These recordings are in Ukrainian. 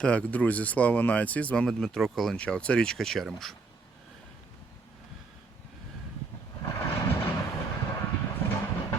Так, друзі, слава нації! З вами Дмитро Каленчав. Це річка Черемош.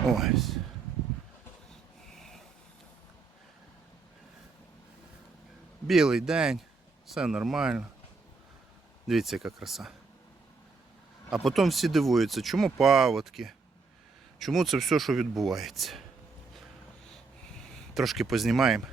Ось. Білий день, все нормально. Дивіться, яка краса. А потім всі дивуються, чому паводки, чому це все, що відбувається. Трошки познімаємо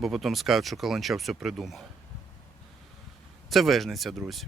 бо потім скажуть, що Каланча все придумав. Це вежниця, друзі.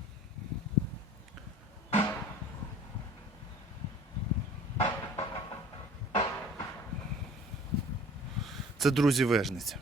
Це друзі Вежниця.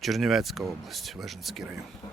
Чернівецька область, Вежницький район.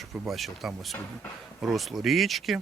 Щоб ви бачили, там ось русло річки.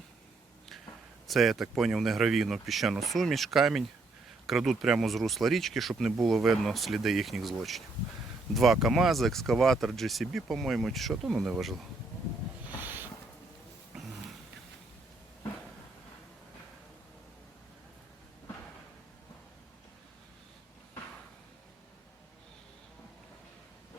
Це, я так зрозумів, не гравійну піщану суміш, камінь. Крадуть прямо з русла річки, щоб не було видно сліди їхніх злочинів. Два КАМАЗи, екскаватор, GCB, по-моєму, чи що, то ну не важливо.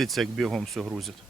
Дивіться, як бігом все грузять.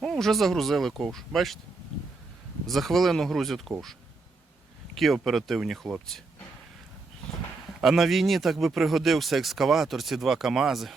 О, вже загрузили ковш. Бачите? За хвилину грузять ковш. Які оперативні хлопці. А на війні так би пригодився екскаватор, ці два КАМАЗи.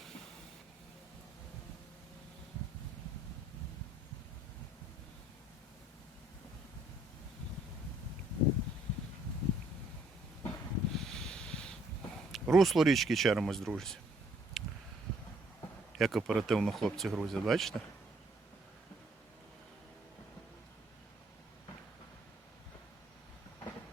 Русло річки Черемось, друзі. Як оперативно хлопці грузять, бачите?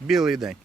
Білий день.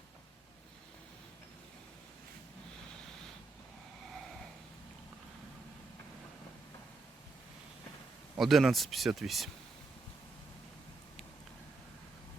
Одинадцять п'ятдесят вісім.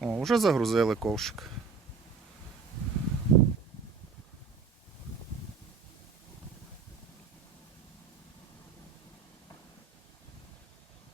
О, вже загрузили ковшик.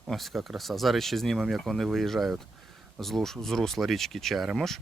Ось яка краса. Зараз ще знімемо, як вони виїжджають з русла річки Черемош,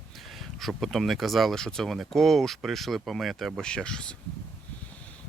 щоб потім не казали, що це вони коуш прийшли помити або ще щось.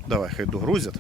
Давай, хай догрузять.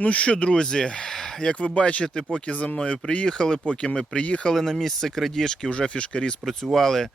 Ну що, друзі, як ви бачите, поки за мною приїхали, поки ми приїхали на місце крадіжки, вже фішкарі спрацювали,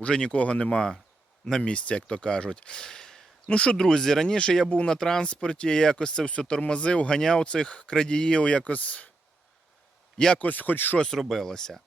вже нікого нема на місці, як то кажуть. Ну що, друзі, раніше я був на транспорті, я якось це все тормозив, ганяв цих крадіїв, якось, якось хоч щось робилося.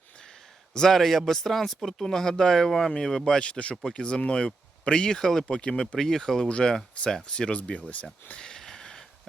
Зараз я без транспорту, нагадаю вам, і ви бачите, що поки за мною приїхали, поки ми приїхали, вже все, всі розбіглися.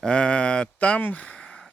Е, там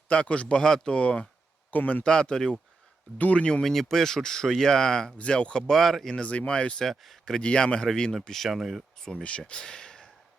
також багато коментаторів, дурнів мені пишуть, що я взяв хабар і не займаюся крадіями гравійно-піщаної суміші.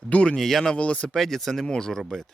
Дурні, я на велосипеді це не можу робити.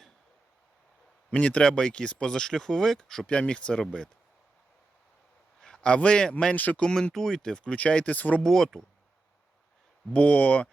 Мені треба якийсь позашляховик, щоб я міг це робити. А ви менше коментуйте, включайтесь в роботу. Бо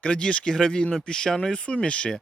крадіжки гравійно-піщаної суміші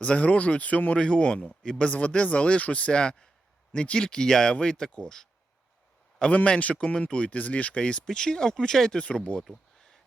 загрожують всьому регіону. І без води залишуся не тільки я, а ви також. А ви менше коментуйте з ліжка і з печі, а включайтесь в роботу.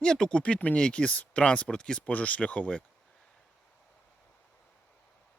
Ні, то купіть мені якийсь транспорт, якийсь пожежшляховик.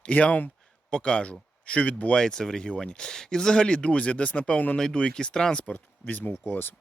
Я вам покажу, що відбувається в регіоні. І взагалі, друзі, десь, напевно, знайду якийсь транспорт, візьму в когось.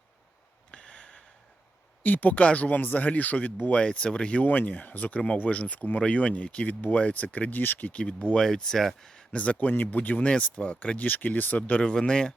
І покажу вам взагалі, що відбувається в регіоні, зокрема в Вижницькому районі, які відбуваються крадіжки, які відбуваються незаконні будівництва, крадіжки лісодеревини.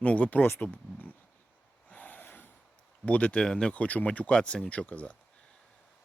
Ну, ви просто будете, не хочу матюкатися, нічого казати.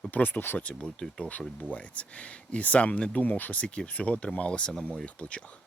Ви просто в шоці будете від того, що відбувається. І сам не думав, що стільки всього трималося на моїх плечах.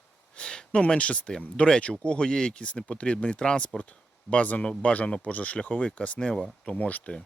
Ну, менше з тим. До речі, у кого є якийсь непотрібний транспорт, бажано, бажано пожежшляховик, каснева, то можете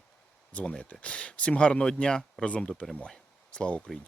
дзвонити. Всім гарного дня, разом до перемоги. Слава Україні!